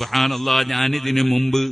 സുബ്ഹാനല്ലാ ഞാനിതിനു മുമ്പ്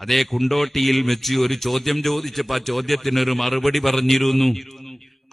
അതേ കുണ്ടോട്ടിയിൽ വെച്ച് ഒരു ചോദ്യം ചോദിച്ചപ്പോ ആ ചോദ്യത്തിനൊരു മറുപടി പറഞ്ഞിരുന്നു.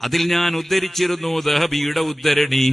അതിൽ ഞാൻ ഉദ്ധരിച്ചിരുന്നു ദഹബിയുടെ ഉദ്ധരണി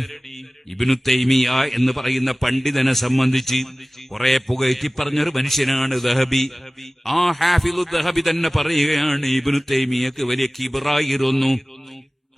ഇബിനു തൈമിയ എന്ന് പറയുന്ന പണ്ഡിതനെ സംബന്ധിച്ച് കുറെ പുകയറ്റി പറഞ്ഞൊരു മനുഷ്യനാണ് ദഹബി. ആ ഹാഫിലു ദഹബി തന്നെ പറയുകയാണ് ഇബിനു തൈമിയക്ക് വലിയ കിബറായിരുന്നു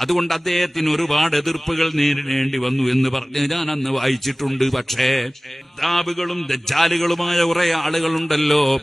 അതുകൊണ്ട് അദ്ദേഹത്തിന് ഒരുപാട് എതിർപ്പുകൾ നേരിടേണ്ടി വന്നു എന്ന് പറഞ്ഞ് ഞാൻ അന്ന് വായിച്ചിട്ടുണ്ട്. പക്ഷേ ദാബുകളും ദജ്ജാലുകളുമായ കുറെ ആളുകളുണ്ടല്ലോ.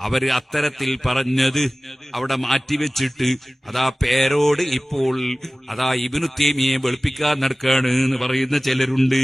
അവർ അത്തരത്തിൽ പറഞ്ഞത് അവിടെ മാറ്റിവെച്ചിട്ട് അതാ പേരോട് ഇപ്പോൾ അതാ ഇബിനു തേമിയെ വെളുപ്പിക്കാൻ നടക്കാണ് എന്ന് പറയുന്ന ചിലരുണ്ട്.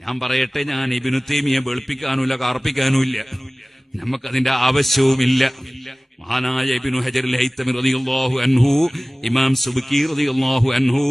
ഞാൻ പറയട്ടെ ഞാൻ ഇബിനു തേമിയെ വെളുപ്പിക്കാനുമില്ല കാർപ്പിക്കാനുമില്ല. നമുക്കതിന്റെ ആവശ്യവുമില്ല. മഹാനായ ഇബ്നു ഹജർ ഹൈത്തമി റളിയല്ലാഹു അൻഹു ഇമാം സുബ്കി റളിയല്ലാഹു അൻഹു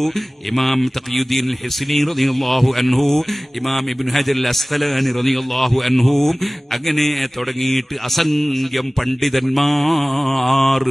ഇമാം തഖിയുദ്ദീൻ ഹിസ്നി റളിയല്ലാഹു അൻഹു ഇമാം ഇബ്നു ഹജർ അസ്ഖലാനി റളിയല്ലാഹു അൻഹു. അങ്ങനെ തുടങ്ങിയിട്ട് അസംഖ്യം പണ്ഡിതന്മാർ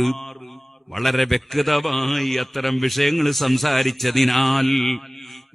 വളരെ വ്യക്തമായി അത്തരം വിഷയങ്ങൾ സംസാരിച്ചതിനാൽ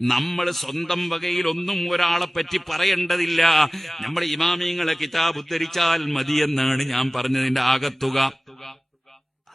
നമ്മൾ സ്വന്തം വകയിൽ ഒന്നും ഒരാളെ പറ്റി പറയേണ്ടതില്ല. നമ്മുടെ ഇമാമിങ്ങളെ കിതാബ് ഉദ്ധരിച്ചാൽ മതിയെന്നാണ് ഞാൻ പറഞ്ഞതിന്റെ ആകത്തുക.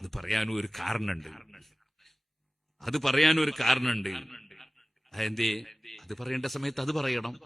അത് പറയാനും ഒരു കാരണമുണ്ട്. അത് പറയാനും ഒരു കാരണമുണ്ട്. അതെന്തേ? അത് പറയേണ്ട സമയത്ത് അത് പറയണം.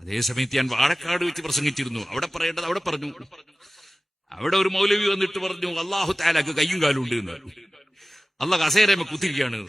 അതേ സമയത്ത് ഞാൻ വാഴക്കാട് വെച്ച് പ്രസംഗിച്ചിരുന്നു. അവിടെ പറയേണ്ടത് അവിടെ പറഞ്ഞു. അവിടെ ഒരു മൗലവി വന്നിട്ട് പറഞ്ഞു അള്ളാഹു താലാക്ക് കയ്യും കാലും ഉണ്ട് എന്ന് അള്ളാഹ് കസേരമ കുത്തിരിക്കുകയാണ്.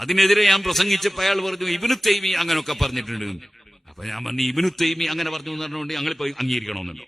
അതിനെതിരെ ഞാൻ പ്രസംഗിച്ചപ്പോൾ അയാൾ പറഞ്ഞു ഇബിനു തൈമി അങ്ങനെയൊക്കെ പറഞ്ഞിട്ടുണ്ട്. അപ്പൊ ഞാൻ പറഞ്ഞു ഇബിനു തൈമി അങ്ങനെ പറഞ്ഞു എന്ന് പറഞ്ഞുകൊണ്ട് ഞങ്ങൾ അംഗീകരിക്കണമെന്നുണ്ടോ.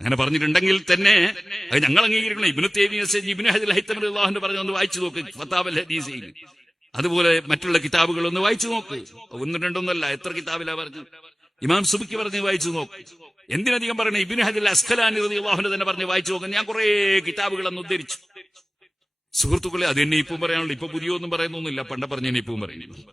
അങ്ങനെ പറഞ്ഞിട്ടുണ്ടെങ്കിൽ തന്നെ അത് ഞങ്ങൾ അംഗീകരിക്കണം. ഇബിനു തൈമി ഇബിനു ഹജൽ ഹൈത്തമർ അള്ളാഹുന്റെ പറഞ്ഞു ഒന്ന് വായിച്ചു നോക്ക് ഫത്താബ് ഹദീസയിൽ അതുപോലെ മറ്റുള്ള കിതാബുകൾ ഒന്ന് വായിച്ചു നോക്ക്. ഒന്നും രണ്ടൊന്നല്ല എത്ര കിതാബിലാ പറഞ്ഞു? ഇമാം സുബിക്ക് പറഞ്ഞ് വായിച്ചു നോക്ക്. എന്തിനധികം പറയണേ ഇബിനു ഹജൽ അസ്ഖലാനി അള്ളാഹുന്റെ തന്നെ പറഞ്ഞ് വായിച്ചു നോക്കാൻ ഞാൻ കുറെ കിതാബുകൾ അന്ന് ഉദ്ധരിച്ചു. സുഹൃത്തുക്കളെ അത് എന്നെ ഇപ്പം പറയാനുള്ളൂ ഇപ്പൊ പുതിയൊന്നും പറയുന്നൊന്നുമില്ല. പണ്ട പറഞ്ഞ ഇപ്പം പറയുന്നു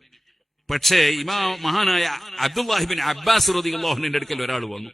പക്ഷേ ഇമാ മഹാനായ അബ്ദുല്ലാഹിബിൻ അബ്ബാസ് റതി അടുക്കൽ ഒരാൾ വന്നു.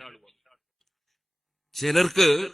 ചിലർക്ക്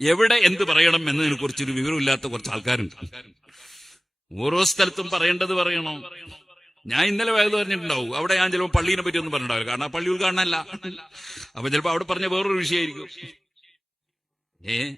എവിടെ എന്ത് പറയണം എന്നതിനെ കുറിച്ചൊരു വിവരമില്ലാത്ത കുറച്ച് ആൾക്കാരുണ്ട്. ഓരോ സ്ഥലത്തും പറയേണ്ടത് പറയണോ. ഞാൻ ഇന്നലെ വയത് പറഞ്ഞിട്ടുണ്ടാവും. അവിടെ ഞാൻ ചിലപ്പോൾ പള്ളീനെ പറ്റി ഒന്നും പറഞ്ഞിട്ടുണ്ടാവില്ല. കാരണം ആ പള്ളി ഉദ്ഘാടനമല്ല അപ്പൊ ചിലപ്പോ അവിടെ പറഞ്ഞ വേറൊരു വിഷയമായിരിക്കും. ഏ?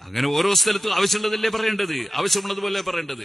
അങ്ങനെ ഓരോ സ്ഥലത്തും ആവശ്യമുള്ളതല്ലേ പറയേണ്ടത്? ആവശ്യമുള്ളതുപോലെ പറയേണ്ടത്.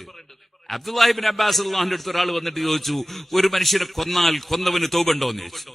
അബ്ദുല്ലാഹിബിൻ അബ്ബാസ് അള്ളാഹിന്റെ അടുത്ത് ഒരാൾ വന്നിട്ട് ചോദിച്ചു ഒരു മനുഷ്യനെ കൊന്നാൽ കൊന്നവന് തോപുണ്ടോ എന്ന് ചോദിച്ചു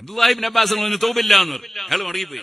അബ്ദുല്ലാഹിബിൻ അബ്ബാസ് അള്ളാഹിന് തോപില്ല എന്ന് പറഞ്ഞു. അയാൾ മടങ്ങിപ്പോയി.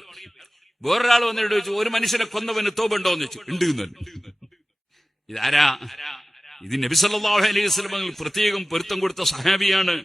വേറൊരാൾ വന്നിട്ട് ചോദിച്ചു ഒരു മനുഷ്യനെ കൊന്നവന് തോപുണ്ടോ എന്ന് ചോദിച്ചു. ഉണ്ട് എന്ന് ഇതാരാ ഇത് നബി സല്ലല്ലാഹു അലൈഹി സ്വലമങ്ങൾ പ്രത്യേകം പൊരുത്തം കൊടുത്ത സഹാബിയാണ്.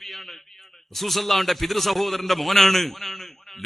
റസൂസല്ലാന്റെ പിതൃ സഹോദരന്റെ മോനാണ്.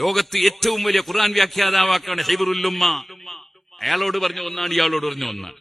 ലോകത്ത് ഏറ്റവും വലിയ ഖുർആൻ വ്യാഖ്യാതാവാക്കാണ് ഹൈബറുല്ലുമ്മ അയാളോട് പറഞ്ഞ ഒന്നാണ് ഇയാളോട് പറഞ്ഞ ഒന്നാണ്.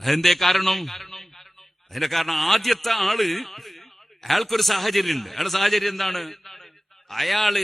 അതെന്തേ കാരണം? അതിന്റെ കാരണം ആദ്യത്തെ ആൾ അയാൾക്കൊരു സാഹചര്യം ഉണ്ട് അയാളുടെ സാഹചര്യം എന്താണ്? അയാൾ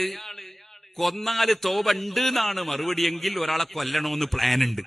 കൊന്നാൽ തോപണ്ട് എന്നാണ് മറുപടിയെങ്കിൽ ഒരാളെ കൊല്ലണമെന്ന് പ്ലാൻ ഉണ്ട്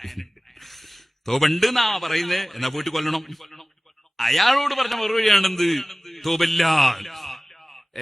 തോപണ്ട് എന്നാ പറയുന്നത് എന്നാ പോയിട്ട് കൊല്ലണം? അയാളോട് പറഞ്ഞ മറുപടിയാണെന്ത്? തോപല്ല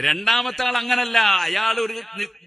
രണ്ടാമത്തെ ആൾ അങ്ങനല്ല. അയാൾ ഒരു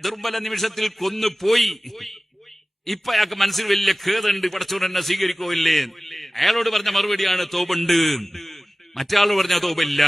ദുർബല നിമിഷത്തിൽ കൊന്നു പോയി ഇപ്പൊ അയാൾക്ക് മനസ്സിൽ വലിയ ഖേദുണ്ട് പടച്ചോട് എന്നെ സ്വീകരിക്കോ ഇല്ലേ അയാളോട് പറഞ്ഞ മറുപടിയാണ് തോപുണ്ട്. മറ്റാളോട് പറഞ്ഞ തോപില്ല.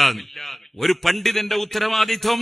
ഒരു പണ്ഡിതന്റെ ഉത്തരവാദിത്വം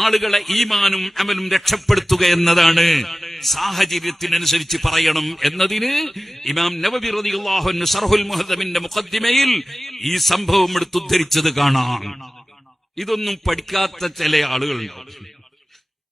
ആളുകളെ ഈമാനും അമലും രക്ഷപ്പെടുത്തുക എന്നതാണ്. സാഹചര്യത്തിനനുസരിച്ച് പറയണം എന്നതിന് ഇമാം നബബി റളിയല്ലാഹു സർഹുൽ മുഹദ്ദമിന്റെ മുഖദ്ദിമയിൽ ഈ സംഭവം എടുത്തുദ്ധരിച്ചത് കാണാം. ഇതൊന്നും പഠിക്കാത്ത ചില ആളുകളുണ്ടാവും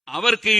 അവർക്ക്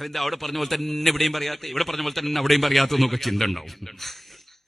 എന്താ അവിടെ പറഞ്ഞ പോലെ തന്നെ ഇവിടെയും പറയാത്ത ഇവിടെ പറഞ്ഞ പോലെ തന്നെ അവിടെയും പറയാത്ത എന്നൊക്കെ ചിന്ത ഉണ്ടാവും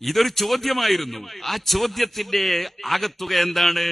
ഇതൊരു ചോദ്യമായിരുന്നു. ആ ചോദ്യത്തിന്റെ ആകത്തുക എന്താണ്?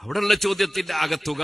അവിടെയുള്ള ചോദ്യത്തിന്റെ ആകത്തുക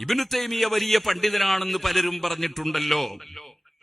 ഇബിനു തൈമിയ വലിയ പണ്ഡിതനാണെന്ന് പലരും പറഞ്ഞിട്ടുണ്ടല്ലോ.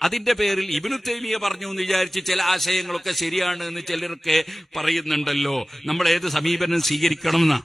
അതിന്റെ പേരിൽ ഇബിനു തൈമിയ പറഞ്ഞു എന്ന് വിചാരിച്ച് ചില ആശയങ്ങളൊക്കെ ശരിയാണ് എന്ന് ചിലരൊക്കെ പറയുന്നുണ്ടല്ലോ. നമ്മൾ ഏത് സമീപനം സ്വീകരിക്കണം എന്നാ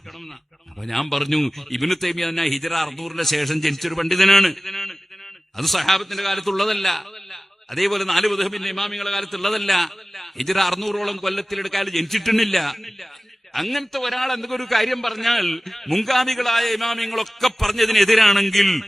അപ്പൊ ഞാൻ പറഞ്ഞു ഇബിനു തൈമിയ തന്നെ ഹിജറ അറുന്നൂറിന് ശേഷം ജനിച്ചൊരു പണ്ഡിതനാണ്. അത് സഹാബത്തിന്റെ കാലത്തുള്ളതല്ല. അതേപോലെ നാല് ബുധബിന്റെ ഇമാമികളുടെ കാലത്തുള്ളതല്ല. ഇതിര അറുന്നൂറോളം കൊല്ലത്തിലെടുക്കാൻ ജനിച്ചിട്ടുന്നില്ല. അങ്ങനത്തെ ഒരാൾ എന്തെങ്കിലും ഒരു കാര്യം പറഞ്ഞാൽ മുൻഗാമികളായ ഇമാമിങ്ങളൊക്കെ പറഞ്ഞതിനെതിരാണെങ്കിൽ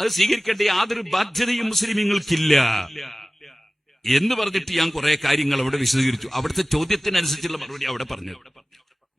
അത് സ്വീകരിക്കേണ്ട യാതൊരു ബാധ്യതയും മുസ്ലിമീങ്ങൾക്കില്ല. എന്ന് പറഞ്ഞിട്ട് ഞാൻ കുറെ കാര്യങ്ങൾ അവിടെ വിശദീകരിച്ചു. അവിടുത്തെ ചോദ്യത്തിനനുസരിച്ചുള്ള മറുപടി അവിടെ പറഞ്ഞു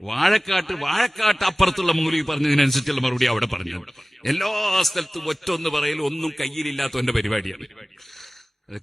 വാഴക്കാട്ട് വാഴക്കാട്ട് അപ്പുറത്തുള്ള മൂലി പറഞ്ഞതിനനുസരിച്ചുള്ള മറുപടി അവിടെ പറഞ്ഞു. എല്ലാ സ്ഥലത്തും ഒറ്റൊന്ന് പറയൽ ഒന്നും കയ്യിലില്ലാത്തവന്റെ പരിപാടിയാണ്.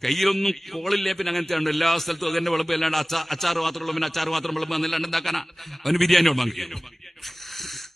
കയ്യിലൊന്നും കോളില്ലേ പിന്നെ അങ്ങനത്തെ ഉണ്ട് എല്ലാ സ്ഥലത്തും അതിന്റെ വിളമ്പ് അല്ലാണ്ട് അച്ചാ അച്ചാർ മാത്രമുള്ള പിന്നെ അച്ചാർ മാത്രം വിളമ്പ് എന്നല്ലാണ്ട് എന്താക്കാനാ അവന് ബിരിയാണി വാങ്ങി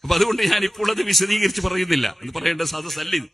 അപ്പൊ അതുകൊണ്ട് ഞാൻ ഇപ്പോൾ അത് വിശദീകരിച്ച് പറയുന്നില്ല. എന്ന് പറയേണ്ട സദസ്സല്ല ഇത്.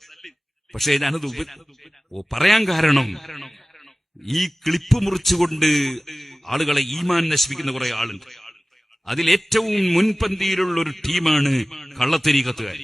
പക്ഷേ ഞാനത് പറയാൻ കാരണം ഈ ക്ലിപ്പ് മുറിച്ചുകൊണ്ട് ആളുകളെ ഈമാൻ നശിപ്പിക്കുന്ന കുറെ ആളുണ്ട്. അതിൽ ഏറ്റവും മുൻപന്തിയിലുള്ള ഒരു ടീമാണ് കള്ളത്തരീക്കത്തുകാർ.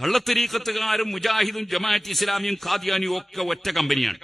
കള്ളത്തരീക്കത്തുകാരും മുജാഹിദും ജമാഅത്ത് ഇസ്ലാമിയും ഖാദിയാനിയും ഒക്കെ ഒറ്റ കമ്പനിയാണ്.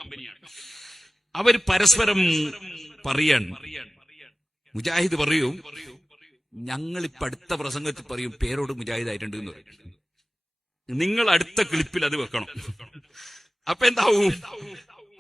അവർ പരസ്പരം പറയാണ്. മുജാഹിദ് പറയൂ ഞങ്ങൾ ഇപ്പൊ അടുത്ത പ്രസംഗത്തിൽ പറയും പേരോട് മുജാഹിദ് ആയിട്ടുണ്ട് എന്ന് പറയും. നിങ്ങൾ അടുത്ത ക്ലിപ്പിൽ അത് വെക്കണം. അപ്പൊ എന്താവും?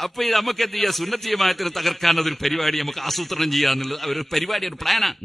അപ്പൊ നമുക്ക് എന്ത് ചെയ്യാം? സുന്നത്തീയമായത്തിന് തകർക്കാൻ അതൊരു പരിപാടി നമുക്ക് ആസൂത്രണം ചെയ്യാന്നുള്ളത് ഒരു പരിപാടി ഒരു പ്ലാനാണ്.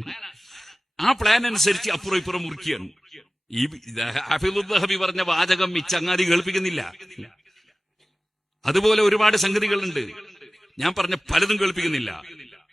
ആ പ്ലാൻ അനുസരിച്ച് അപ്പുറം ഇപ്പുറം മുറിക്കുകയാണ് ഈ ഹഫീദുദ്ദഹബി പറഞ്ഞ വാചകം ഈ ചങ്ങാതി കേൾപ്പിക്കുന്നില്ല. അതുപോലെ ഒരുപാട് സംഗതികളുണ്ട്. ഞാൻ പറഞ്ഞ പലതും കേൾപ്പിക്കുന്നില്ല.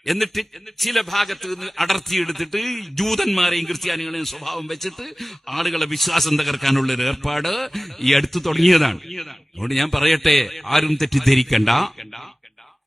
എന്നിട്ട് ചില ഭാഗത്ത് നിന്ന് അടർത്തിയെടുത്തിട്ട് ജൂതന്മാരെയും ക്രിസ്ത്യാനികളെയും സ്വഭാവം വെച്ചിട്ട് ആളുകളെ വിശ്വാസം തകർക്കാനുള്ള ഒരു ഏർപ്പാട് ഈ അടുത്ത് തുടങ്ങിയതാണ്. അതുകൊണ്ട് ഞാൻ പറയട്ടെ ആരും തെറ്റിദ്ധരിക്കണ്ട.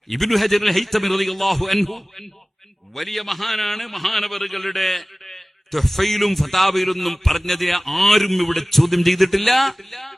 ഇബിനു ഹജർ ഹൈത്തമിറിയാഹു അൻഹു വലിയ മഹാനാണ് മഹാനവറുകളുടെ തുഹ്ഫയിലും ഫതാബയിലൊന്നും പറഞ്ഞതിനെ ആരും ഇവിടെ ചോദ്യം ചെയ്തിട്ടില്ല.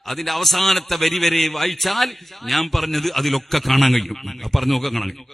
അതിന്റെ അവസാനത്തെ വരി വരെ വായിച്ചാൽ ഞാൻ പറഞ്ഞത് അതിലൊക്കെ കാണാൻ കഴിയും. പറഞ്ഞൊക്കെ കാണാൻ കഴിയും.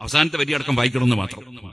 അവസാനത്തെ വരി അടക്കം വായിക്കണമെന്ന് മാത്രം.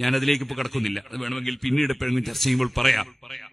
ഞാൻ അതിലേക്ക് ഇപ്പൊ കിടക്കുന്നില്ല. അത് വേണമെങ്കിൽ പിന്നീട് എപ്പോഴെങ്കിലും ചർച്ച ചെയ്യുമ്പോൾ പറയാം.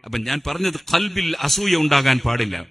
അപ്പൊ ഞാൻ പറഞ്ഞത് കൽബിൽ അസൂയ ഉണ്ടാകാൻ പാടില്ല.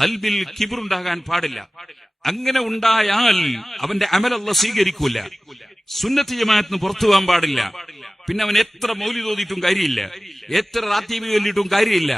കൽബിൽ കിബിറുണ്ടാകാൻ പാടില്ല. അങ്ങനെ ഉണ്ടായാൽ അവന്റെ അമലല്ല സ്വീകരിക്കൂല. സുന്നത്ത് ജമാഅത്തിന് പുറത്തു പോകാൻ പാടില്ല. പിന്നെ അവൻ എത്ര മൗലി തോന്നിയിട്ടും കാര്യമില്ല. എത്ര റാത്തീമി ചൊല്ലിയിട്ടും കാര്യമില്ല.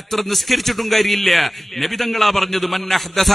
എത്ര നിസ്കരിച്ചിട്ടും കാര്യമില്ല. നബിതങ്ങളാ പറഞ്ഞത് മന്നഹ്ദസ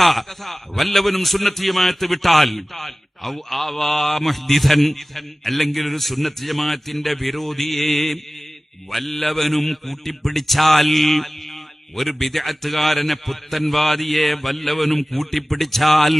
വല്ലവനും സുന്നത്തിയുമായത്ത് വിട്ടാൽ അല്ലെങ്കിൽ ഒരു സുന്നത്ത് ജമാഅത്തിന്റെ വിരോധിയെ വല്ലവനും കൂട്ടിപ്പിടിച്ചാൽ ഒരു വിദഗ്ധകാരനെ പുത്തൻവാദിയെ വല്ലവനും കൂട്ടിപ്പിടിച്ചാൽ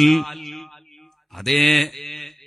അതേ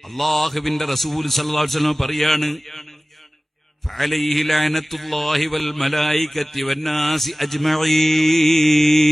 അള്ളാഹുവിന്റെ റസൂൽ വസല്ലം പറയാണ് فعليه لعنة الله والملائكة والناس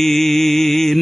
أجمعين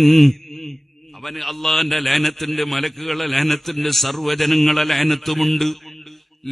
അവന് അള്ളാന്റെ ലാനത്തിന്റെ മലക്കുകളെ ലാനത്തിന്റെ സർവജനങ്ങളെ ലാനത്തുമുണ്ട്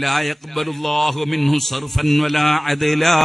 ലായക്ബലുല്ലാഹു മിൻഹു സർഫൻ വലാ അദലാ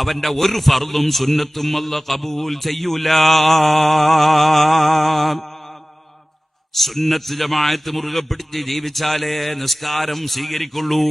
അവന്റെ ഒരു ഫർദും സുന്നത്തും അല്ല കബൂൽ ചെയ്യൂല സുന്നത്ത് ജമാഅത്ത് മുറുകെ പിടിച്ച് ജീവിച്ചാലേ നിസ്കാരം സ്വീകരിക്കുള്ളൂ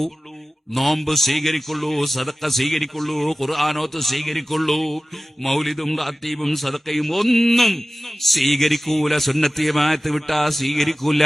നോമ്പ് സ്വീകരിക്കുള്ളൂ സദക്ക സ്വീകരിക്കുള്ളൂ ഖുർആാനോത്ത് സ്വീകരിക്കുള്ളൂ മൗലിദും റാത്തീബും സദക്കയും ഒന്നും സ്വീകരിക്കൂല സുന്നത്തിയമായത്ത് വിട്ടാ സ്വീകരിക്കൂല.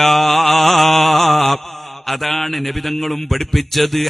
അതാണ് നബിതങ്ങളും പഠിപ്പിച്ചത്.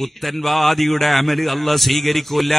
പുത്തൻവാദിയുടെ അമൽ അല്ല സ്വീകരിക്കൂല.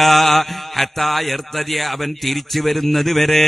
ഹത്തായർത്തതി അവൻ തിരിച്ചു വരുന്നത് വരെ.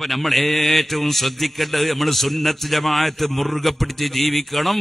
അപ്പൊ നമ്മൾ ഏറ്റവും ശ്രദ്ധിക്കേണ്ടത് നമ്മൾ സുന്നത്ത് ജമാഅത്ത് മുറുകെ പിടിച്ച് ജീവിക്കണം.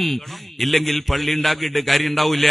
ഇല്ലെങ്കിൽ പള്ളി ഉണ്ടാക്കിയിട്ട് കാര്യം ഉണ്ടാവില്ല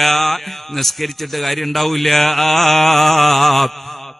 നിസ്കരിച്ചിട്ട് കാര്യം ഉണ്ടാവില്ല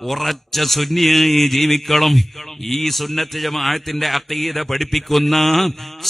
ഉറച്ച സുന്നിയായി ജീവിക്കണം. ഈ സുന്നത്ത് ജമാഅത്തിന്റെ അക്കീത പഠിപ്പിക്കുന്ന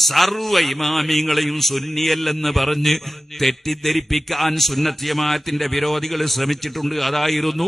സർവ ഇമാമിങ്ങളെയും സുന്നിയല്ലെന്ന് പറഞ്ഞ് തെറ്റിദ്ധരിപ്പിക്കാൻ സുന്നത്ത് ജമാഅത്തിന്റെ വിരോധികൾ ശ്രമിച്ചിട്ടുണ്ട്. അതായിരുന്നു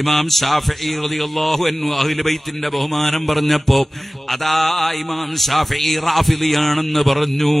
ഇമാം ഷാഫി റളിയല്ലാഹു അൻഹു അഹ്ലു ബൈത്തിന്റെ ബഹുമാനം പറഞ്ഞപ്പോ അതാ ഇമാം ഷാഫി റാഫിലിയാണെന്ന് പറഞ്ഞു.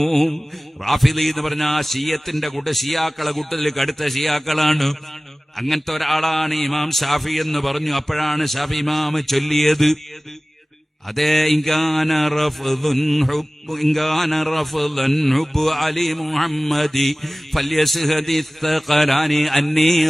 റാഫിലി എന്ന് പറഞ്ഞ ആ ഷീയത്തിന്റെ കൂട്ട ഷിയാക്കളെ കൂട്ടത്തിൽ കടുത്ത ഷിയാക്കളാണ് അങ്ങനത്തെ ഒരാളാണ് ഇമാം ഷാഫി എന്ന് പറഞ്ഞു. അപ്പോഴാണ് ഷാഫി ഇമാം ചൊല്ലിയത്. അതെ ഇങ്കാന റഫ്ദുൻ ഹുബ് ഇങ്കാന ഹുബ് അലി മുഹമ്മദി അന്നി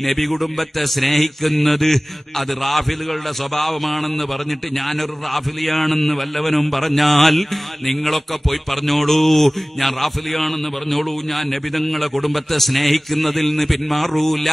നബി കുടുംബത്തെ സ്നേഹിക്കുന്നത് അത് റാഫിലുകളുടെ സ്വഭാവമാണെന്ന് പറഞ്ഞിട്ട് ഞാനൊരു റാഫിലിയാണെന്ന് വല്ലവനും പറഞ്ഞാൽ നിങ്ങളൊക്കെ പോയി പറഞ്ഞോളൂ. ഞാൻ റാഫിലിയാണെന്ന് പറഞ്ഞോളൂ. ഞാൻ നബിതങ്ങളെ കുടുംബത്തെ സ്നേഹിക്കുന്നതിൽ നിന്ന് പിന്മാറൂല.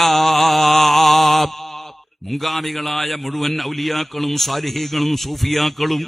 മുൻഗാമികളായ മുഴുവൻ ഔലിയാക്കളും സാലിഹികളും സൂഫിയാക്കളും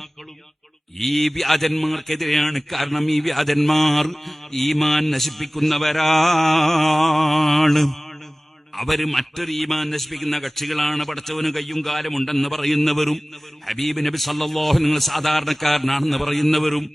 ഈ വ്യാജന്മാർക്കെതിരെയാണ് കാരണം ഈ വ്യാജന്മാർ ഈമാൻ നശിപ്പിക്കുന്നവരാണ്. അവർ മറ്റൊരു ഈമാൻ നശിപ്പിക്കുന്ന കക്ഷികളാണ് പടച്ചവന് കയ്യും കാലമുണ്ടെന്ന് പറയുന്നവരും ഹബീബ് നബി സല്ലാഹു നിങ്ങൾ സാധാരണക്കാരനാണെന്ന് പറയുന്നവരും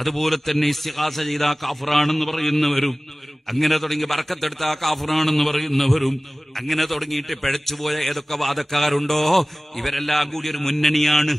അതുപോലെ തന്നെ ഇസ്തിഹാസ ചെയ്ത കാഫറാണെന്ന് പറയുന്നവരും അങ്ങനെ തുടങ്ങി പറക്കത്തെടുത്ത കാഫറാണെന്ന് പറയുന്നവരും അങ്ങനെ തുടങ്ങിയിട്ട് പിഴച്ചുപോയ ഏതൊക്കെ വാദക്കാരുണ്ടോ ഇവരെല്ലാം കൂടി ഒരു മുന്നണിയാണ്.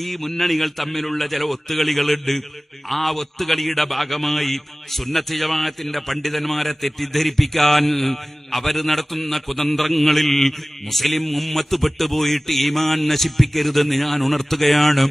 ഈ മുന്നണികൾ തമ്മിലുള്ള ചില ഒത്തുകളികളുണ്ട്. ആ ഒത്തുകളിയുടെ ഭാഗമായി സുന്നത്ത് ജമാഅത്തിന്റെ പണ്ഡിതന്മാരെ തെറ്റിദ്ധരിപ്പിക്കാൻ അവർ നടത്തുന്ന കുതന്ത്രങ്ങളിൽ മുസ്ലിം ഉമ്മത്ത് പെട്ടുപോയിട്ട് ഈമാൻ നശിപ്പിക്കരുതെന്ന് ഞാൻ ഉണർത്തുകയാണ്.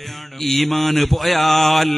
ഈമാന് പോയാൽ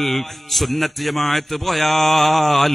സുന്നത്ത് ജമാഅത്ത് പോയാൽ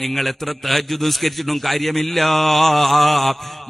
നിങ്ങൾ എത്ര തഹജ് നിസ്കരിച്ചിട്ടും കാര്യമില്ല.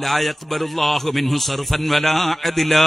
ലാ യഖ്ബലുല്ലാഹു മിൻഹു സർഫൻ വലാ അദ്ലാ.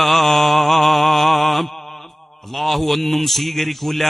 അള്ളാഹു ഒന്നും സ്വീകരിക്കൂല.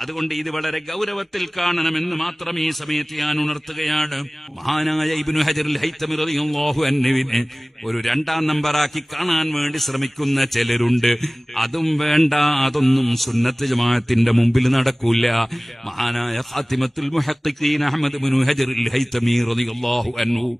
അതുകൊണ്ട് ഇത് വളരെ ഗൗരവത്തിൽ കാണണമെന്ന് മാത്രം ഈ സമയത്ത് ഞാൻ ഉണർത്തുകയാണ്. മഹാനായ ഇബ്നു ഹജറുൽ അൻഹുവിനെ ഒരു രണ്ടാം നമ്പറാക്കി കാണാൻ വേണ്ടി ശ്രമിക്കുന്ന ചിലരുണ്ട്. അതും വേണ്ട അതൊന്നും സുന്നത്ത് ജമാഅത്തിന്റെ മുമ്പിൽ നടക്കൂല. മഹാനായ ഫാത്തിമത്തുൽ അഹമ്മദ് അൻഹു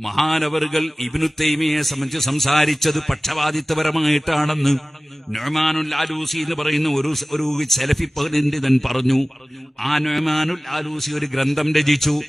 മഹാനവറുകൾ ഇബ്നു തൈമിയെ സംബന്ധിച്ച് സംസാരിച്ചത് പക്ഷപാതിത്വപരമായിട്ടാണെന്ന് നൊമാനുൽ ആലൂസി എന്ന് പറയുന്ന ഒരു ഒരു സെലഫി പണ്ഡിതൻ പറഞ്ഞു ആ നൊമാനുൽ ആലൂസി ഒരു ഗ്രന്ഥം രചിച്ചു.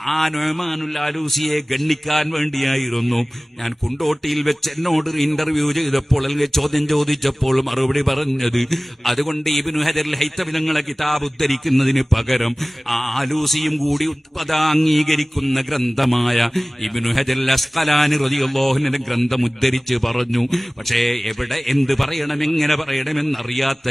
ആ നൊമാനുൽ ആലൂസിയെ ഗണ്ണിക്കാൻ വേണ്ടിയായിരുന്നു. ഞാൻ കുണ്ടോട്ടിയിൽ വെച്ച് എന്നോട് ഇന്റർവ്യൂ ചെയ്തപ്പോൾ അല്ലെങ്കിൽ ചോദ്യം ചോദിച്ചപ്പോൾ മറുപടി പറഞ്ഞത് അതുകൊണ്ട് ഇബിനു ഹജർ ഹൈത്തവിധങ്ങളെ കിതാബ് ഉദ്ധരിക്കുന്നതിന് പകരം ആ ആലൂസിയും കൂടി അത് അംഗീകരിക്കുന്ന ഗ്രന്ഥമായ ഇബിനു ഹജർ അസ്കലാനി റതിയുള്ളോഹന്റെ ഗ്രന്ഥം ഉദ്ധരിച്ച് പറഞ്ഞു. പക്ഷേ എവിടെ എന്ത് പറയണം? എങ്ങനെ പറയണമെന്നറിയാത്ത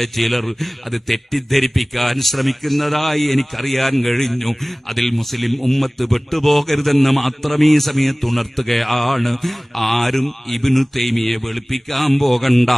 ചിലർ അത് തെറ്റിദ്ധരിപ്പിക്കാൻ ശ്രമിക്കുന്നതായി എനിക്കറിയാൻ കഴിഞ്ഞു. അതിൽ മുസ്ലിം ഉമ്മത്ത് പെട്ടുപോകരുതെന്ന് മാത്രം ഈ സമയത്ത് ഉണർത്തുകയാണ്. ആരും ഇബിനു തൈമിയെ വെളുപ്പിക്കാൻ പോകണ്ട.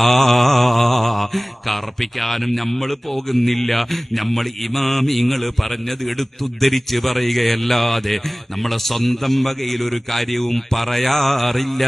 കറപ്പിക്കാനും നമ്മൾ പോകുന്നില്ല. നമ്മൾ ഇമാമിങ്ങൾ പറഞ്ഞത് എടുത്തുദ്ധരിച്ച് പറയുകയല്ലാതെ നമ്മളെ സ്വന്തം വകയിൽ ഒരു കാര്യവും പറയാറില്ല.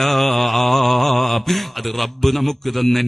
അത് റബ്ബ് നമുക്ക് തന്ന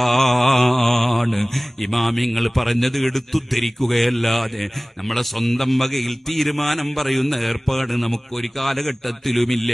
ഞാമത്താണ് ഇമാമിങ്ങൾ പറഞ്ഞത് എടുത്തുദ്ധരിക്കുകയല്ലാതെ നമ്മളെ സ്വന്തം വകയിൽ തീരുമാനം പറയുന്ന ഏർപ്പാട് നമുക്കൊരു കാലഘട്ടത്തിലുമില്ല.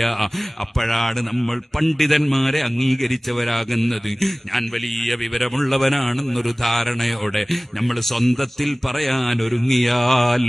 അപ്പോഴാണ് നമ്മൾ പണ്ഡിതന്മാരെ അംഗീകരിച്ചവരാകുന്നത്. ഞാൻ വലിയ വിവരമുള്ളവനാണെന്നൊരു ധാരണയോടെ നമ്മൾ സ്വന്തത്തിൽ പറയാൻ ഒരുങ്ങിയാൽ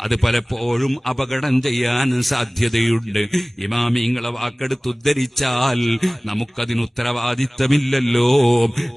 അത് പലപ്പോഴും അപകടം ചെയ്യാൻ സാധ്യതയുണ്ട്. ഇമാമിങ്ങളെ വാക്കെടുത്തുദ്ധരിച്ചാൽ നമുക്കതിന് ഉത്തരവാദിത്തമില്ലല്ലോ.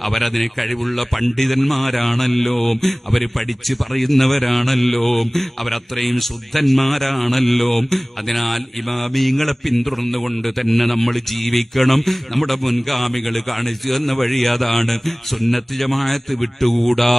അവരതിന് കഴിവുള്ള പണ്ഡിതന്മാരാണല്ലോ. അവർ പഠിച്ചു പറയുന്നവരാണല്ലോ. അവരത്രയും ശുദ്ധന്മാരാണല്ലോ. അതിനാൽ ഇമാമീങ്ങളെ പിന്തുടർന്നുകൊണ്ട് തന്നെ നമ്മൾ ജീവിക്കണം. നമ്മുടെ മുൻഗാമികൾ കാണിച്ചു തന്ന വഴി അതാണ് സുന്നത്ത് ജമാഅത്ത് വിട്ടുകൂടാ.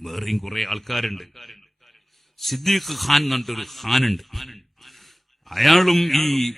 വേറെയും കുറെ ആൾക്കാരുണ്ട്. സിദ്ദീഖ് ഖാൻ എന്നിട്ടൊരു ഖാനുണ്ട്. അയാളും ഈ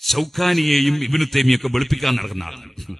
ഷൗഖാനിയെയും ഇബിനു തേമിയൊക്കെ വെളുപ്പിക്കാൻ നടക്കുന്ന ആളാണ്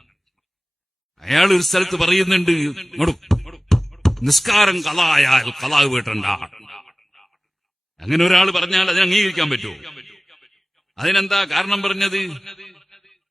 അയാൾ ഒരു സ്ഥലത്ത് പറയുന്നുണ്ട് നിസ്കാരം കലായാൽ കലാവ് വേട്ടണ്ട. അങ്ങനെ ഒരാൾ പറഞ്ഞാൽ അതിനെ അംഗീകരിക്കാൻ പറ്റുമോ? അതിനെന്താ കാരണം പറഞ്ഞത്?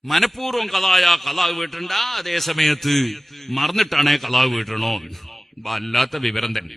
മനഃപൂർവം കലായ കലാവ് വീട്ടണ്ട അതേ സമയത്ത് മറന്നിട്ടാണേ കലാവ് വീട്ടണോ? വല്ലാത്ത വിവരം തന്നെ.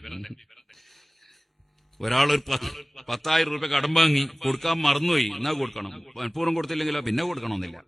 ഒരാൾ ഒരു പത്ത്- പത്തായിരം രൂപ കടം വാങ്ങി കൊടുക്കാൻ മറന്നുപോയി. എന്നാ കൊടുക്കണം? മനഃപൂർവം കൊടുത്തില്ലെങ്കിലോ? പിന്നെ കൊടുക്കണമെന്നില്ല.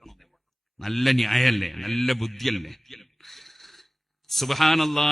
നല്ല ന്യായല്ലേ? നല്ല ബുദ്ധിയല്ലേ?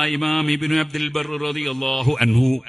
ഇമാം അബ്ദുൽ ബർ റളിയല്ലാഹു അൻഹു.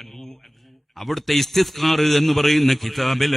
അവിടുത്തെ ഇസ്തിസ്കാർ എന്ന് പറയുന്ന കിതാബിൽ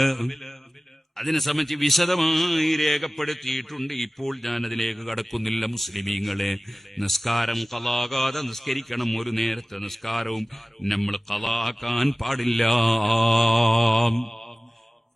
അതിനെ സംബന്ധിച്ച് വിശദമായി രേഖപ്പെടുത്തിയിട്ടുണ്ട്. ഇപ്പോൾ ഞാൻ അതിലേക്ക് കടക്കുന്നില്ല മുസ്ലിമീങ്ങളെ. നിസ്കാരം കലാകാതെ നിസ്കരിക്കണം ഒരു നേരത്തെ നിസ്കാരവും നമ്മൾ കലാക്കാൻ പാടില്ല.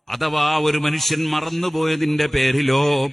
അഥവാ ഒരു മനുഷ്യൻ മറന്നുപോയതിന്റെ പേരിലോ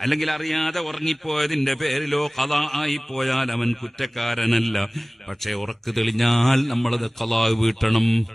അല്ലെങ്കിൽ അറിയാതെ ഉറങ്ങിപ്പോയതിന്റെ പേരിലോ കഥ ആയിപ്പോയാൽ അവൻ കുറ്റക്കാരനല്ല. പക്ഷെ ഉറക്ക് തെളിഞ്ഞാൽ നമ്മളത് കലാ വീട്ടണം.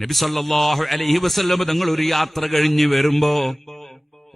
നബി സല്ലല്ലാഹു അലൈഹി വസല്ലം തങ്ങൾ ഒരു യാത്ര കഴിഞ്ഞ് വരുമ്പോ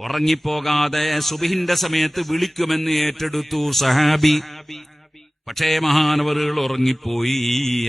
ഉറങ്ങിപ്പോകാതെ സുബിഹിന്റെ സമയത്ത് വിളിക്കുമെന്ന് ഏറ്റെടുത്തു സഹാബി. പക്ഷേ മഹാനവറുകൾ ഉറങ്ങിപ്പോയി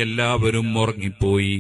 എല്ലാവരും ഉറങ്ങിപ്പോയി.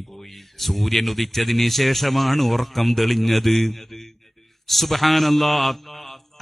സൂര്യൻ ഉദിച്ചതിന് ശേഷമാണ് ഉറക്കം തെളിഞ്ഞത്. സുബഹാനല്ലാ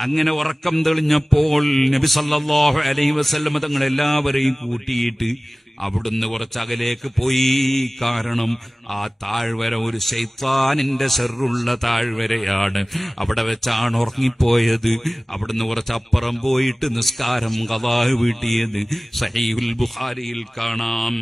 അങ്ങനെ ഉറക്കം തെളിഞ്ഞപ്പോൾ നബി സല്ലല്ലാഹു അലൈഹി വസല്ലം തങ്ങൾ എല്ലാവരെയും കൂട്ടിയിട്ട് അവിടുന്ന് കുറച്ചകലേക്ക് പോയി. കാരണം ആ താഴ്വര ഒരു ശൈത്താനിന്റെ സെറുള്ള താഴ്വരയാണ്. അവിടെ വെച്ചാണ് ഉറങ്ങിപ്പോയത്. അവിടുന്ന് കുറച്ചപ്പുറം പോയിട്ട് നിസ്കാരം കഥാഹ് വീട്ടിയത് സഹീബുൽ ബുഖാരിയിൽ കാണാം.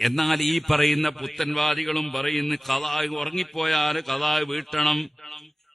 എന്നാൽ ഈ പറയുന്ന പുത്തൻവാദികളും പറയുന്ന കഥാഹ് ഉറങ്ങിപ്പോയാൽ കഥാഹ് വീട്ടണം.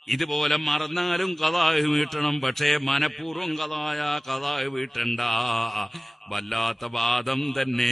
ഇതുപോലെ മറന്നാലും കഥാഹ് വീട്ടണം പക്ഷേ മനഃപൂർവം കഥായ കഥാഹ് വീട്ടണ്ട. വല്ലാത്ത വാദം തന്നെ.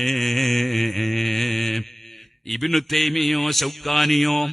ഇബിനു തേമിയോ ശൗക്കാനിയോ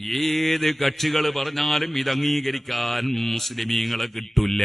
ഏത് കക്ഷികൾ പറഞ്ഞാലും ഇത് അംഗീകരിക്കാൻ മുസ്ലിമീങ്ങളെ കിട്ടില്ല.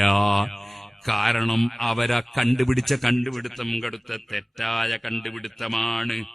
കാരണം അവരെ കണ്ടുപിടിച്ച കണ്ടുപിടുത്തം കടുത്ത തെറ്റായ കണ്ടുപിടുത്തമാണ്.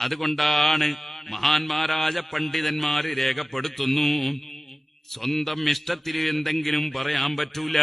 അതുകൊണ്ടാണ് മഹാന്മാരായ പണ്ഡിതന്മാര് രേഖപ്പെടുത്തുന്നു സ്വന്തം ഇഷ്ടത്തിന് എന്തെങ്കിലും പറയാൻ പറ്റൂല.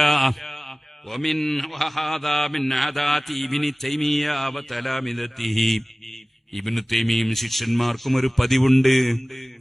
ഇബിനുത്തേമിയും ശിഷ്യന്മാർക്കും ഒരു പതിവുണ്ട്.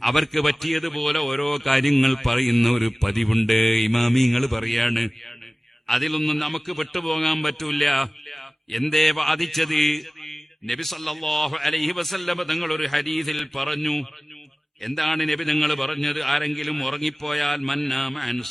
അവർക്ക് പറ്റിയതുപോലെ ഓരോ കാര്യങ്ങൾ പറയുന്ന ഒരു പതിവുണ്ട്. ഇമാമിങ്ങൾ പറയാണ് അതിലൊന്നും നമുക്ക് പെട്ടുപോകാൻ പറ്റൂല. എന്തേ വാദിച്ചത്? നബി അലഹി വസല്ല വസല്ലമ തങ്ങൾ ഒരു ഹരീതിൽ പറഞ്ഞു എന്താണ് നബി നിങ്ങൾ പറഞ്ഞത്? ആരെങ്കിലും ഉറങ്ങിപ്പോയാൽ മന്നാമൻ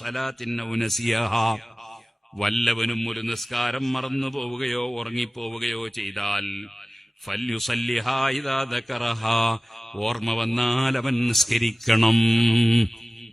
വല്ലവനും ഒരു നിസ്കാരം മറന്നു പോവുകയോ ഉറങ്ങിപ്പോവുകയോ ചെയ്താൽ. ഓർമ്മ വന്നാൽ അവൻ നിസ്കരിക്കണം.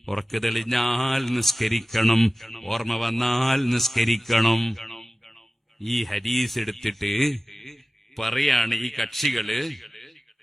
ഉറക്ക് തെളിഞ്ഞാൽ നിസ്കരിക്കണം. ഓർമ്മ വന്നാൽ നിസ്കരിക്കണം. ഈ ഹരീസ് എടുത്തിട്ട് പറയാണ് ഈ കക്ഷികൾ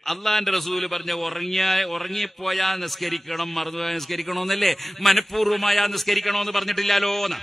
അള്ളാന്റെ റസൂൽ പറഞ്ഞ ഉറങ്ങിയ ഉറങ്ങിപ്പോയാ നിസ്കരിക്കണം മറന്നുപോയാ നിസ്കരിക്കണമെന്നല്ലേ? മനഃപൂർവമായ നിസ്കരിക്കണമെന്ന് പറഞ്ഞിട്ടില്ലാലോ എന്നാ.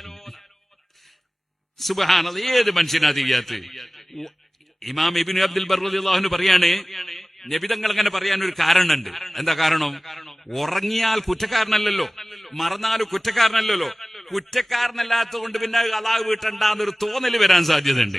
സുബഹാനത് ഏത് മനുഷ്യനാ തിരിയാത്ത് ഇമാം ഇബിൻ അബ്ദുൽ ബർവദിന് പറയാണ് നബിതങ്ങൾ അങ്ങനെ പറയാൻ ഒരു കാരണമുണ്ട് എന്താ കാരണം? ഉറങ്ങിയാൽ കുറ്റക്കാരനല്ലല്ലോ. മറന്നാലും കുറ്റക്കാരനല്ലല്ലോ. കുറ്റക്കാരനല്ലാത്തതുകൊണ്ട് പിന്നെ അലാഹ് വീട്ടണ്ടെന്നൊരു തോന്നൽ വരാൻ സാധ്യതയുണ്ട്.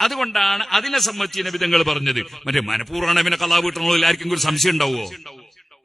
അതുകൊണ്ടാണ് അതിനെ സംബന്ധിച്ച് നബിതങ്ങൾ പറഞ്ഞത്. മറ്റേ മനഃപൂർവമാണ് പിന്നെ കലാ വീട്ടണോ എല്ലാവർക്കും ഒരു സംശയം ഉണ്ടാവുമോ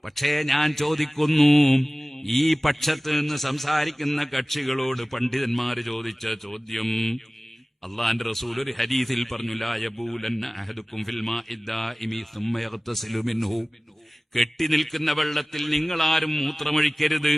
പക്ഷേ ഞാൻ ചോദിക്കുന്നു ഈ പക്ഷത്ത് നിന്ന് സംസാരിക്കുന്ന കക്ഷികളോട് പണ്ഡിതന്മാർ ചോദിച്ച ചോദ്യം അള്ളാന്റെ റസൂൽ ഒരു ഹദീസിൽ പറഞ്ഞു കെട്ടി നിൽക്കുന്ന വെള്ളത്തിൽ നിങ്ങളാരും മൂത്രമൊഴിക്കരുത്.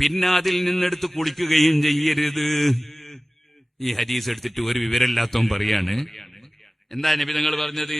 പിന്നെ അതിൽ നിന്നെടുത്ത് കുടിക്കുകയും ചെയ്യരുത്. ഈ ഹദീസ് എടുത്തിട്ട് ഒരു വിവരമില്ലാത്തവൻ പറയാണ് എന്താ നബി നിങ്ങൾ പറഞ്ഞത്?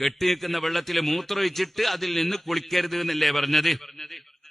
കെട്ടി നിൽക്കുന്ന വെള്ളത്തിൽ മൂത്രമൊഴിച്ചിട്ട് അതിൽ നിന്ന് കുളിക്കരുത് എന്നല്ലേ പറഞ്ഞത്?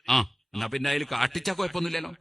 ആ എന്നാ പിന്നെ അതിൽ കാട്ടിച്ച കുഴപ്പമൊന്നുമില്ലല്ലോ.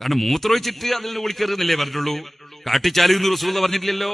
കാരണം മൂത്രമൊഴിച്ചിട്ട് അതിൽ നിന്ന് കുളിക്കരുത് എന്നല്ലേ പറഞ്ഞിട്ടുള്ളൂ. കാട്ടിച്ചാലും ഇന്ന് റസൂല പറഞ്ഞിട്ടില്ലല്ലോ.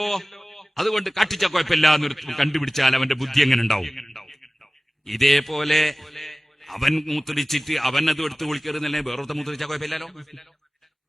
അതുകൊണ്ട് കാട്ടിച്ച കുഴപ്പമില്ല എന്നൊരു കണ്ടുപിടിച്ചാൽ അവന്റെ ബുദ്ധി എങ്ങനെ ഉണ്ടാവും? ഇതേപോലെ അവൻ മൂത്രിച്ചിട്ട് അവൻ അത് എടുത്ത് കുളിക്കരുന്നല്ലേ വേറൊരുത്ത മൂത്രിച്ചാൽ കുഴപ്പമില്ലല്ലോ.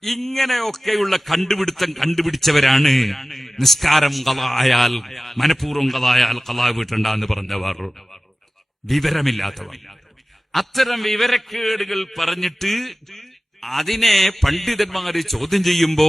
ഇങ്ങനെയൊക്കെയുള്ള കണ്ടുപിടുത്തം കണ്ടുപിടിച്ചവരാണ് നിസ്കാരം കലായാൽ മനഃപൂർവം കലായാൽ കലാ വീട്ടുണ്ടെന്ന് പറഞ്ഞവർ. വിവരമില്ലാത്തവർ. അത്തരം വിവരക്കേടുകൾ പറഞ്ഞിട്ട് അതിനെ പണ്ഡിതന്മാര് ചോദ്യം ചെയ്യുമ്പോ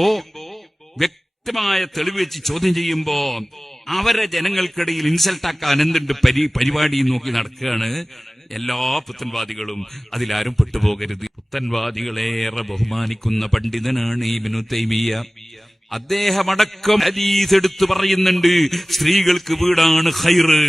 വ്യക്തമായ തെളിവ് വെച്ച് ചോദ്യം ചെയ്യുമ്പോ അവരെ ജനങ്ങൾക്കിടയിൽ ഇൻസൾട്ടാക്കാൻ എന്തുണ്ട് പരി പരിപാടി നോക്കി നടക്കുകയാണ്. എല്ലാ പുത്തൻവാദികളും അതിലാരും പെട്ടുപോകരുത്. പുത്തൻവാദികളെ ഏറെ ബഹുമാനിക്കുന്ന പണ്ഡിതനാണ് ഇബിനു തൈമിയ അദ്ദേഹമടക്കം ഹദീസ് എടുത്തു പറയുന്നുണ്ട് സ്ത്രീകൾക്ക് വീടാണ് ഹൈറ്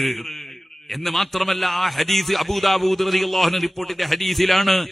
എന്ന് മാത്രമല്ല ആ ഹദീസ് അബൂദാബൂദ് റിപ്പോർട്ടിന്റെ ഹദീസിലാണ്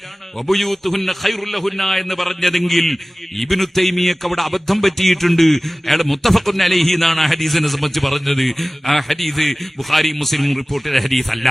എന്ന് പറഞ്ഞതെങ്കിൽ ഇബ്നു തൈമിയക്ക് അവിടെ അബദ്ധം പറ്റിയിട്ടുണ്ട്. അയാൾ മുത്തഫഖുൻ അലൈഹി എന്നാണ് ആ ഹദീസിനെ സംബന്ധിച്ച് പറഞ്ഞത്. ആ ഹദീസ് ബുഖാരി മുസ്ലിം റിപ്പോർട്ടിന്റെ ഹദീസ് അല്ല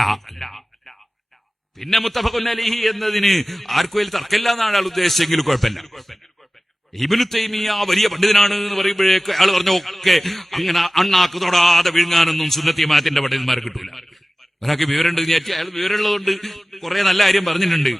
പിന്നെ മുത്തഫഖുൻ അലൈഹി എന്നതിന് ആർക്കും തർക്കമില്ല എന്നാണ് ആൾ ഉദ്ദേശിച്ചെങ്കിലും കുഴപ്പമില്ല. ഇബിനു തൈമിയ വലിയ പണ്ഡിതനാണ് എന്ന് പറയുമ്പോഴേക്ക് അയാൾ പറഞ്ഞു ഒക്കെ അങ്ങനെ അണ്ണാക്ക് തൊടാതെ വിഴുങ്ങാനൊന്നും സുന്നത്തിമാത്തിന്റെ പണ്ഡിതന്മാർ കിട്ടൂല. ഒരാൾക്ക് വിവരമുണ്ട് വിചാരിച്ചു അയാൾ വിവരമുള്ളതുകൊണ്ട് കുറെ നല്ല കാര്യം പറഞ്ഞിട്ടുണ്ട്.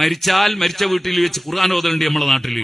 മരിച്ചാൽ മരിച്ച വീട്ടിൽ വെച്ച് ഖുർആൻ ഓതലുണ്ട് നമ്മളെ നാട്ടിൽ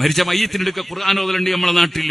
മരിച്ച മയ്യത്തിനെടുക്ക ഖുർആൻ ഓതലുണ്ട് നമ്മളെ നാട്ടിൽ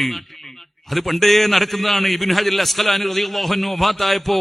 അത് പണ്ടേ നടക്കുന്നതാണ്. ഇബിൻ ഹജൽ അസ്കലാനി റളിയല്ലാഹു വഫാത്തായപ്പോ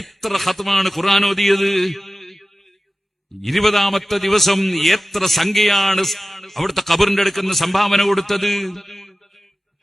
എത്ര ഖത്മാണ് ഖുർആൻ ഓതിയത്? ഇരുപതാമത്തെ ദിവസം എത്ര സംഖ്യയാണ് അവിടുത്തെ കബറിന്റെ അടുക്കുന്ന സംഭാവന കൊടുത്തത്?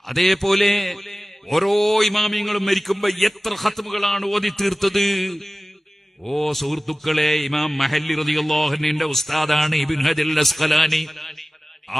അതേപോലെ ഓരോ ഇമാമിയങ്ങളും മരിക്കുമ്പോ എത്ര ഹത്തുമുകളാണ് ഓതി തീർത്തത്? ഓ സുഹൃത്തുക്കളെ ഇമാം മഹല്ലി റതിയുള്ളോഹനിന്റെ ഉസ്താദാണ് ഇബിൻ ഹജൽ അസ്കലാനി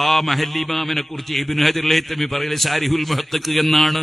ആ മഹല്ലി ഇമാമിനെ കുറിച്ച് ഇബിൻ ഹജർ ലേത്തമി പറയൽ ഷാരിഹുൽ മഹത്തക്ക് എന്നാണ്.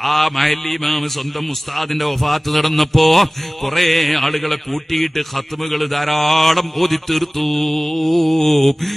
ആ മഹല്ലിമാമ് സ്വന്തം ഉസ്താദിന്റെ ഒഫാത്ത് നടന്നപ്പോ കുറെ ആളുകളെ കൂട്ടിയിട്ട് ഹത്തുമുകൾ ധാരാളം ഓതി തീർത്തു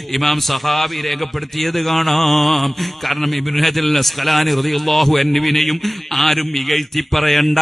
ഇമാം സഹാബി രേഖപ്പെടുത്തിയത് കാണാം. കാരണം ഇബ്നു ഹജൽ അസ്കലാനി അൻഹുവിനെയും ആരും ഇകഴ്ത്തി പറയണ്ട.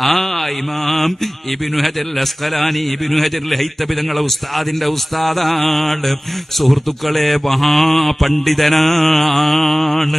ആ ഇമാം ഇബ്നു ഹജൽ അസ്കലാനി ഇബ്നു ഹജൽ ഹൈത്തബി തങ്ങളെ ഉസ്താദിന്റെ ഉസ്താദാണ്. സുഹൃത്തുക്കളെ മഹാപണ്ഡിതനാണ്.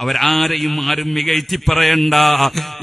അവരാരെയും ആരും മികഴ്ത്തി പറയണ്ട.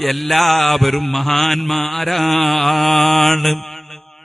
എല്ലാവരും മഹാന്മാരാണ്.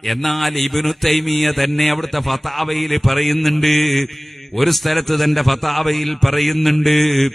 എന്നാൽ ഇബിനു തൈമിയ തന്നെ അവിടുത്തെ ഫതാവയിൽ പറയുന്നുണ്ട്. ഒരു സ്ഥലത്ത് തന്റെ ഫതാവയിൽ പറയുന്നുണ്ട്.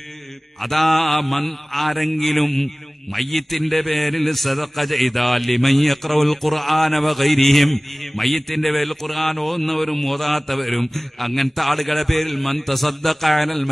അതാ മൻ ആരെങ്കിലും മയ്യത്തിന്റെ പേരിൽ സദക്ക ചെയ്താൽ ലിമൻ യഖ്റഉൽ ഖുർആന വഗൈരിഹിം മയ്യത്തിന്റെ പേരിൽ ഖുർആൻ ഓന്നവരും ഓതാത്തവരും. അങ്ങനത്തെ ആളുകളുടെ പേരിൽ മന്ത സദ്ദക്കാനൽ അലൽ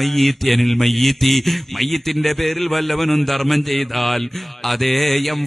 മയ്യിത്തി മയ്യത്തിന്റെ പേരിൽ വല്ലവനും ധർമ്മം ചെയ്താൽ അതേ എം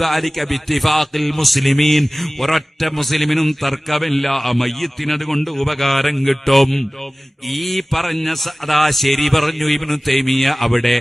ദാലിക ബിത്തിഫാഖിൽ മുസ്ലിമീൻ. ഒരൊറ്റ മുസ്ലിമിനും തർക്കമില്ല. ആ മയ്യത്തിനത് കൊണ്ട് ഉപകാരം കിട്ടും. ഈ പറഞ്ഞ അതാ ശരി പറഞ്ഞു ഇവനു തേമിയ അവിടെ.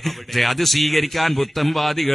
അത് സ്വീകരിക്കാൻ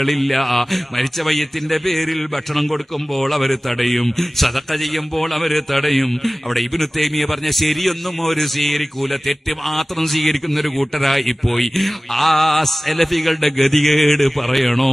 പുത്തൻവാദികളില്ല മരിച്ച വയ്യത്തിന്റെ പേരിൽ ഭക്ഷണം കൊടുക്കുമ്പോൾ അവർ തടയും. സതക്ക ചെയ്യുമ്പോൾ അവർ തടയും. അവിടെ ഇബിനു തേമിയ പറഞ്ഞ ശരിയൊന്നും അവർ സ്വീകരിക്കൂല. തെറ്റ് മാത്രം സ്വീകരിക്കുന്ന ഒരു കൂട്ടരായി പോയി. ആ സെലഫികളുടെ ഗതികേട് പറയണോ?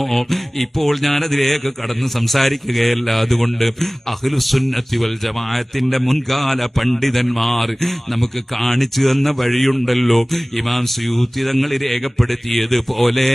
ഇപ്പോൾ ഞാനതിലേക്ക് കടന്ന് സംസാരിക്കുകയല്ല. അതുകൊണ്ട് അഹ്ലുസുന്നത്തി വൽ ജമാഅത്തിന്റെ മുൻകാല പണ്ഡിതന്മാർ നമുക്ക് കാണിച്ചു തന്ന വഴിയുണ്ടല്ലോ. ഇമാം സുയൂത്തി തങ്ങൾ രേഖപ്പെടുത്തിയതുപോലെ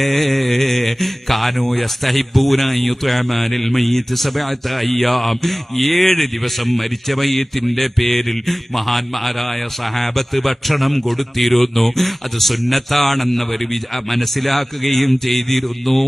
കാനോ യസ്തഹിബൂന യുത്അമാനിൽ മയ്യിത്ത് സബഅത അയ്യാം. ഏഴ് ദിവസം മരിച്ച മയ്യത്തിന്റെ പേരിൽ മഹാന്മാരായ സഹാബത്ത് ഭക്ഷണം കൊടുത്തിരുന്നു. അത് സുന്നത്താണെന്ന് അവർ മനസ്സിലാക്കുകയും ചെയ്തിരുന്നു.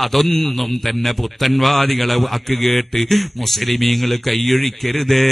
അതൊന്നും തന്നെ പുത്തൻവാദികളെ വാക്ക് കേട്ട് മുസ്ലിമീങ്ങൾ കൈയൊഴിക്കരുതേ.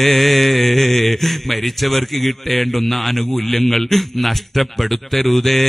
മരിച്ചവർക്ക് കിട്ടേണ്ടുന്ന ആനുകൂല്യങ്ങൾ നഷ്ടപ്പെടുത്തരുതേ.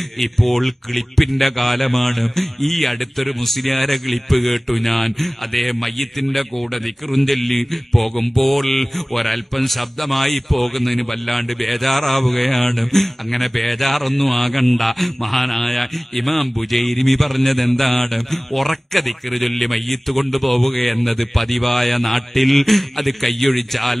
ഇപ്പോൾ ക്ലിപ്പിന്റെ കാലമാണ്. ഈ അടുത്തൊരു മുസ്ലിയാരെ ക്ലിപ്പ് കേട്ടു ഞാൻ. അതേ മയ്യത്തിന്റെ കൂടെ നിക്കറും ചൊല്ലി പോകുമ്പോൾ ഒരൽപ്പം ശബ്ദമായി പോകുന്നതിന് വല്ലാണ്ട് ബേജാറാവുകയാണ്. അങ്ങനെ ബേജാറൊന്നും ആകണ്ട. മഹാനായ ഇമാം ബുജൈരിമി പറഞ്ഞത് എന്താണ്? ഉറക്ക ദിക്കറ് ചൊല്ലി മയ്യത്ത് കൊണ്ടുപോവുക എന്നത് പതിവായ നാട്ടിൽ അത് കൈയൊഴിച്ചാൽ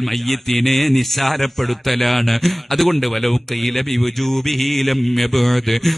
മയ്യത്തിനെ നിസ്സാരപ്പെടുത്തലാണ്. അതുകൊണ്ട് വലവും കൈലം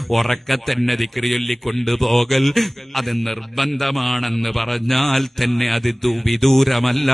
ഉറക്ക തന്നെ ദിക്രി ചൊല്ലി കൊണ്ടുപോകൽ അത് നിർബന്ധമാണെന്ന് പറഞ്ഞാൽ തന്നെ അത് വിദൂരമല്ല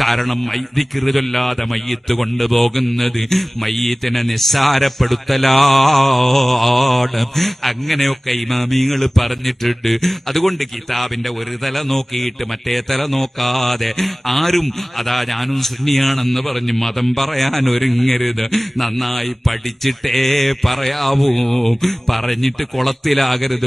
കാരണം ദിക്രി ചൊല്ലാതെ മയ്യത്ത് കൊണ്ടുപോകുന്നത് മയ്യത്തിനെ നിസ്സാരപ്പെടുത്തലാണ്. അങ്ങനെയൊക്കെ ഇമാമിങ്ങൾ പറഞ്ഞിട്ടുണ്ട്. അതുകൊണ്ട് കിതാബിന്റെ ഒരു തല നോക്കിയിട്ട് മറ്റേ തല നോക്കാതെ ആരും അതാ ഞാനും സുന്നിയാണെന്ന് പറഞ്ഞ് മതം പറയാൻ ഒരുങ്ങരുത് നന്നായി പഠിച്ചിട്ടേ പറയാവൂ. പറഞ്ഞിട്ട് കുളത്തിലാകരുത്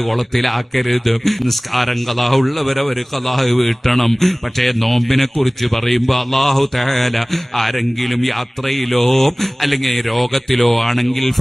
കുളത്തിലാക്കരുത്. നിസ്കാരം കലാ ഉള്ളവരവർ കലാഹ് വീട്ടണം. പക്ഷേ നോമ്പിനെ കുറിച്ച് പറയുമ്പോ അള്ളാഹു തേല ആരെങ്കിലും യാത്രയിലോ അല്ലെങ്കിൽ രോഗത്തിലോ ആണെങ്കിൽ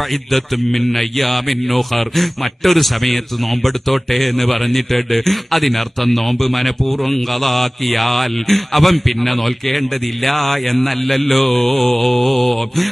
മറ്റൊരു സമയത്ത് നോമ്പെടുത്തോട്ടെ എന്ന് പറഞ്ഞിട്ടുണ്ട്. അതിനർത്ഥം നോമ്പ് മനഃപൂർവം കലാക്കിയാൽ അവൻ പിന്നെ നോൽക്കേണ്ടതില്ല എന്നല്ലല്ലോ.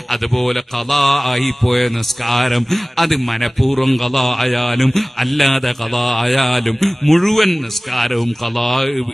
അതുപോലെ കഥ ആയിപ്പോയ നിസ്കാരം അത് മനഃപൂർവം ആയാലും അല്ലാതെ കഥ ആയാലും മുഴുവൻ നിസ്കാരവും കഥ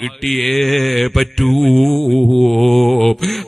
വീട്ടിയേ പറ്റൂ.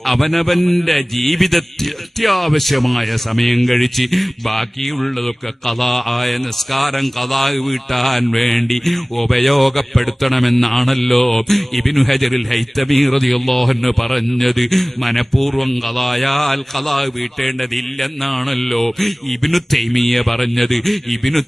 അവനവന്റെ ജീവിതത്തിൽ അത്യാവശ്യമായ സമയം കഴിച്ച് ബാക്കിയുള്ളതൊക്കെ കഥ ആയ നിസ്കാരം കഥ വീട്ടാൻ വേണ്ടി ഉപയോഗപ്പെടുത്തണമെന്നാണല്ലോ ഇബിനു ഹജറിൽ ഹൈത്തമീറതിയുള്ളോഹന് പറഞ്ഞത്. മനഃപൂർവം കഥായാൽ കഥ വീട്ടേണ്ടതില്ലെന്നാണല്ലോ ഇബിനു തൈമിയ പറഞ്ഞത്. ഇബിനു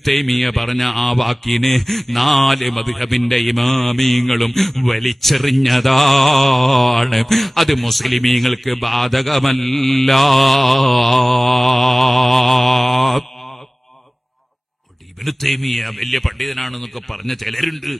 പറഞ്ഞ ആ വാക്കിനെ നാല് മധുഹബിന്റെ ഇമാമീങ്ങളും വലിച്ചെറിഞ്ഞതാണ്. അത് മുസ്ലിമീങ്ങൾക്ക് ബാധകമല്ല. ഇബിനു വലിയ പണ്ഡിതനാണെന്നൊക്കെ പറഞ്ഞ ചിലരുണ്ട്.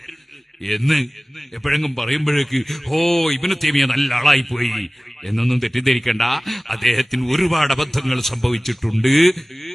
എന്ന് എപ്പോഴെങ്കിലും പറയുമ്പോഴേക്ക് ഓ ഇബിനു തേമിയ നല്ല ആളായി പോയി എന്നൊന്നും തെറ്റിദ്ധരിക്കണ്ട. അദ്ദേഹത്തിന് ഒരുപാട് അബദ്ധങ്ങൾ സംഭവിച്ചിട്ടുണ്ട്.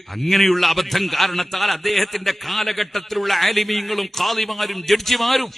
അങ്ങനെയുള്ള അബദ്ധം കാരണത്താൽ അദ്ദേഹത്തിന്റെ കാലഘട്ടത്തിലുള്ള ആലിമീങ്ങളും കാലിമാരും ജഡ്ജിമാരും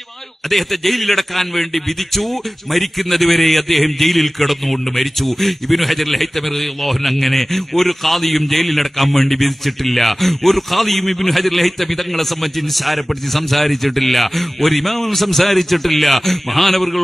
അദ്ദേഹത്തെ ജയിലിലടക്കാൻ വേണ്ടി വിധിച്ചു. മരിക്കുന്നതുവരെ അദ്ദേഹം ജയിലിൽ കിടന്നുകൊണ്ട് മരിച്ചു. ഇബിനു ഹജർ ലഹിത്തമിറോഹൻ അങ്ങനെ ഒരു കാലിയും ജയിലിലടക്കാൻ വേണ്ടി വിധിച്ചിട്ടില്ല. ഒരു കാലിയും ഇബിനു ഹജർ ലഹിത്തമി ഇതങ്ങളെ സംബന്ധിച്ച് നിസ്സാരപ്പെടുത്തി സംസാരിച്ചിട്ടില്ല. ഒരു ഇമാമും സംസാരിച്ചിട്ടില്ല. മഹാനവറുകൾ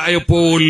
ആയപ്പോൾ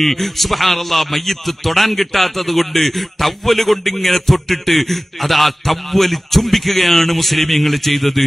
സുബഹാനല്ലാ മയ്യത്ത് തൊടാൻ കിട്ടാത്തത് കൊണ്ട് തവ്വൽ കൊണ്ട് ഇങ്ങനെ തൊട്ടിട്ട് അത് ആ തവ്വൽ ചുംബിക്കുകയാണ് മുസ്ലിമീങ്ങൾ ചെയ്തത്.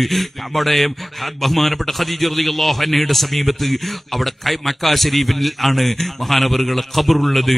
അവിടെ ബഹുമാനപ്പെട്ട ഖദീജ റളിയല്ലാഹു അൻഹയുടെ സമീപത്ത് അവിടെ മക്ക ഷരീഫിൽ ആണ് മഹാനവറുകൾ ഖബറുള്ളത്.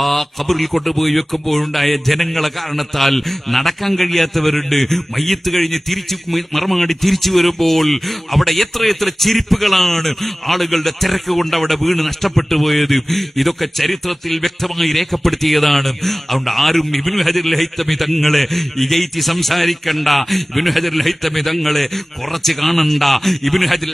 ആ ഖബറിൽ കൊണ്ടുപോയി വെക്കുമ്പോഴുണ്ടായ ജനങ്ങളെ കാരണത്താൽ നടക്കാൻ കഴിയാത്തവരുണ്ട്. മയ്യത്ത് കഴിഞ്ഞ് തിരിച്ചു മറമാടി തിരിച്ചു വരുമ്പോൾ അവിടെ എത്ര എത്ര ചിരിപ്പുകളാണ്. ആളുകളുടെ തിരക്ക് കൊണ്ട് അവിടെ വീണ് നഷ്ടപ്പെട്ടു പോയത്. ഇതൊക്കെ ചരിത്രത്തിൽ വ്യക്തമായി രേഖപ്പെടുത്തിയതാണ്. അതുകൊണ്ട് ആരും ഇബിനു ഹജർ ലഹിത്തമി തങ്ങളെ ഇകയറ്റി സംസാരിക്കണ്ട. ഇബിനു ഹജർ ലഹിത്തമി തങ്ങളെ കുറച്ച് കാണണ്ട. ഇബിനു ഹജർ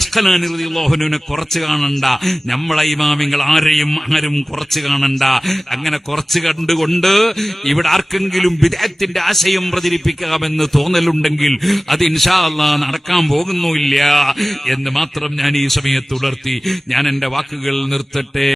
അസ്ഖലാനി റളിയല്ലാഹുവിനെ കുറച്ച് കാണണ്ട. നമ്മളെ ഇമാമിങ്ങൾ ആരെയും ആരും കുറച്ച് കാണണ്ട. അങ്ങനെ കുറച്ച് കണ്ടുകൊണ്ട് ഇവിടെ ആർക്കെങ്കിലും വിദേഹത്തിന്റെ ആശയം പ്രചരിപ്പിക്കാമെന്ന് തോന്നലുണ്ടെങ്കിൽ അത് ഇൻഷാ നടക്കാൻ നടക്കാൻ പോകുന്നുമില്ല എന്ന് മാത്രം ഞാൻ ഈ സമയത്ത് ഉണർത്തി ഞാൻ എന്റെ വാക്കുകൾ നിർത്തട്ടെ.